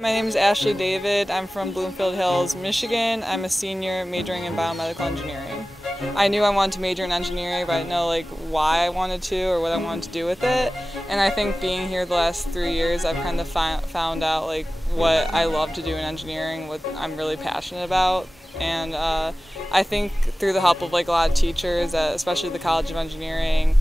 My name is Ashley David. I'm from Bloomfield Hills, Michigan. I'm a senior majoring in biomedical engineering. I knew I wanted to major in engineering, but I didn't know like why I wanted to or what I wanted to do with it. And I think being here the last three years, I've kind of found out like what I love to do in engineering, what I'm really passionate about. And uh, I think through the help of like a lot of teachers, uh, especially the College of Engineering,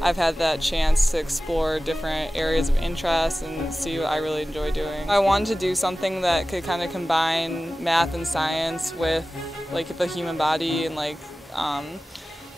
I've had that chance to explore different areas of interest and see what I really enjoy doing. I wanted to do something that could kind of combine math and science with like the human body and like um,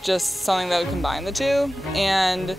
just something that would combine the two. And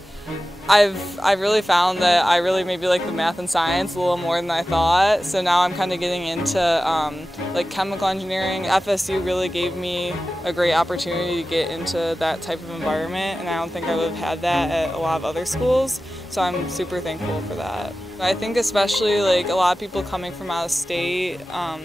I've I've really found that I really maybe like the math and science a little more than I thought. So now I'm kind of getting into um, like chemical engineering. FSU really gave me a great opportunity to get into that type of environment, and I don't think I would have had that at a lot of other schools. So I'm super thankful for that. I think especially like a lot of people coming from out of state. Um,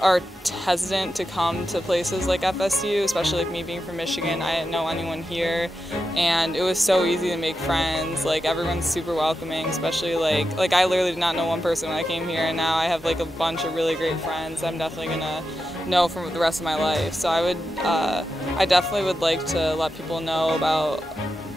are hesitant to come to places like FSU, especially like me being from Michigan. I didn't know anyone here, and it was so easy to make friends. Like everyone's super welcoming, especially like like I literally did not know one person when I came here, and now I have like a bunch of really great friends. I'm definitely gonna know for the rest of my life. So I would, uh, I definitely would like to let people know about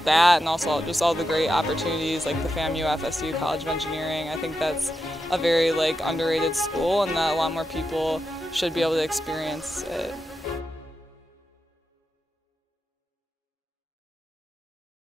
that and also just all the great opportunities like the FAMU FSU College of Engineering. I think that's a very like underrated school and that a lot more people should be able to experience it.